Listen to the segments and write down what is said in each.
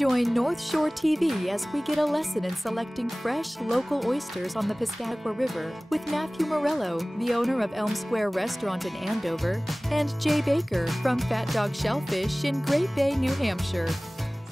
Join North Shore TV as we get a lesson in selecting fresh, local oysters on the Piscataqua River with Mathew Morello, the owner of Elm Square Restaurant in Andover, and Jay Baker from Fat Dog Shellfish in Great Bay, New Hampshire.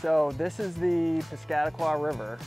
So this is the Piscataqua River,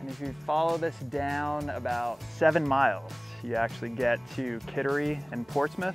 and if you follow this down about seven miles, you actually get to Kittery and Portsmouth.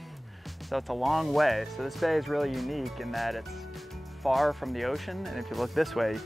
So it's a long way. So this bay is really unique in that it's far from the ocean, and if you look this way,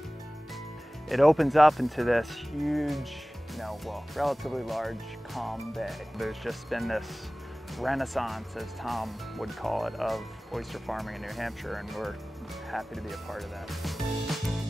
it opens up into this huge, you know, well, relatively large, calm bay. There's just been this renaissance, as Tom would call it, of oyster farming in New Hampshire, and we're happy to be a part of that.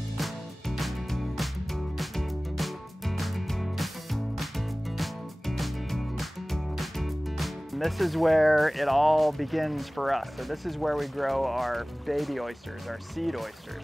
And this is where it all begins for us. So this is where we grow our baby oysters, our seed oysters.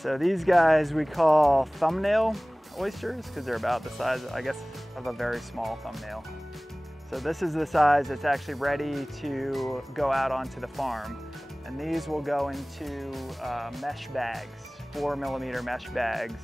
So these guys we call thumbnail oysters because they're about the size, I guess, of a very small thumbnail. So this is the size that's actually ready to go out onto the farm. And these will go into uh, mesh bags, four millimeter mesh bags.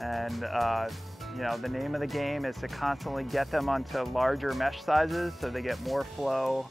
And uh, you know, the name of the game is to constantly get them onto larger mesh sizes so they get more flow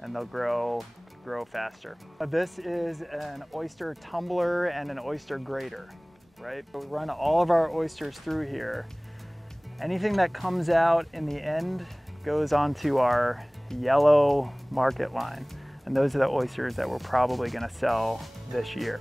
and they'll grow, grow faster. This is an oyster tumbler and an oyster grader, right? We run all of our oysters through here. Anything that comes out in the end goes onto our yellow market line. And those are the oysters that we're probably gonna sell this year.